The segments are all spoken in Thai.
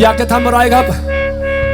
อยากจะทำอะไรครับ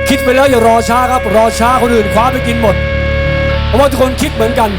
คิดไปแล้วอย่ารอช้าครับ รอช้าคนอื่นคว้าไปกินหมด เพราะว่าทุกคนคิดเหมือนกัน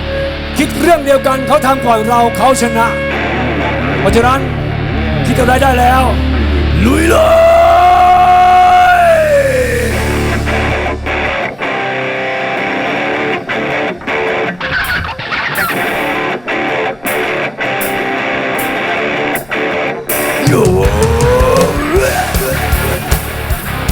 คิดเรื่องเดียวกันเขาทำก่อนเราเขาชนะ เพราะฉะนั้นคิดอะไรได้แล้ว ลุยเลย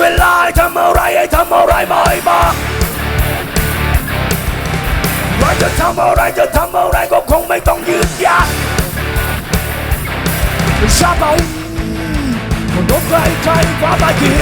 เวลาทำอะไรให้ทำอะไรไม่บอกว่าจะทำอะไรจะทำอะไรก็คงไม่ต้องยืดยาดชาบเอาคนรบใครใครความหมายคือ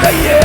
แต่เย่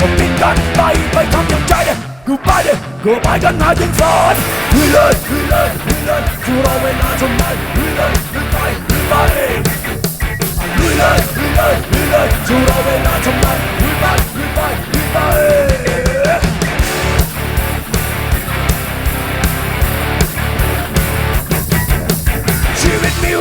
ผมติดกันไปไปทำอย่างใจเด็กกูไปเด็กกูไปกันหาจนฝันลุยเลยลุยเลยลุยเลยชูเราเวลาทำไมลุยเลย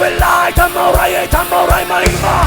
เวลาทำอะไรให้ทำอะไรไม่มา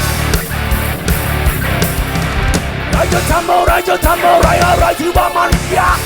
ใครจะทำอะไรจะทำอะไรอะไรที่ว่ามันยาก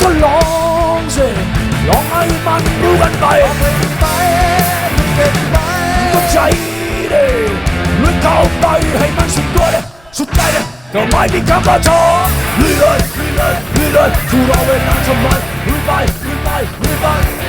ก็ลองสิลองให้มันรู้กันไปก็ใจดิลุยเข้าไปให้มันสุดตัวเลยสุดใจเลยก็ไม่มีคำว่าท้อลุยเลยลุยเลยลุยเลยชูเราเวลาทำไมลุยไปลุยไปลุยไป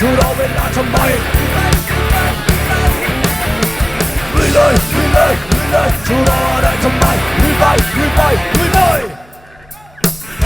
ลุยเลยชูเราเวลาทำไมลุยเลยลุยเลยลุยเลยชูเราอะไรทำไมลุยไปลุยไปลุยไป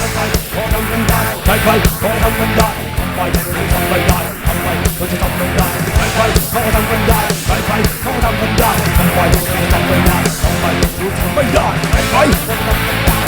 ใครๆก็ทำกันได้ใครๆก็ทำกันได้ทำไมเราทำไม่ได้ทำไมเราจะทำไม่ได้ใครๆก็ทำกันได้ใครๆก็ทำกันได้ทำไมเราจะทำไม่ได้ทำไมเราทำไม่ได้ใครๆก็ทำกันได้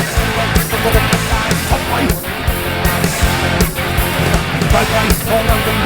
ทำไมใครๆก็ทำกันได้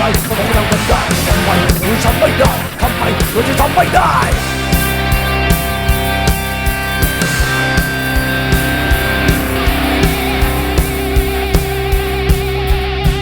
ใครก็ทำกันได้ทำไมเราทำไม่ได้ทำไมเราจะทำไม่ได้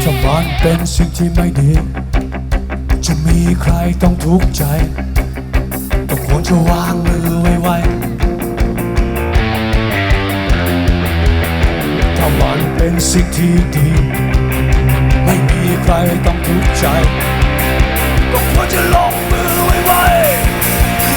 ถ้ามันเป็นสิ่งที่ไม่ดี จะมีใครต้องทุกข์ใจ ก็ควรจะวางมือไว้ไว้ถ้ามันเป็นสิ่งที่ดี ไม่มีใครต ใจ ก็ควรจะลงมือไว้ไว้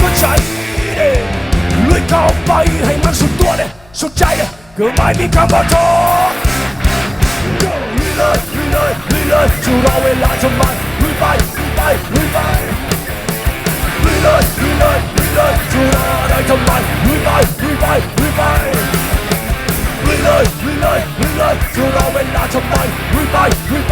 ก็ใจดิลุยเข้าไปให้มันสุดตัวเลยสุดใจเลยก็ไม่มีคำว่าท้อลุยเลยลุยเลยลุยเลย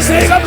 เจซีซีครั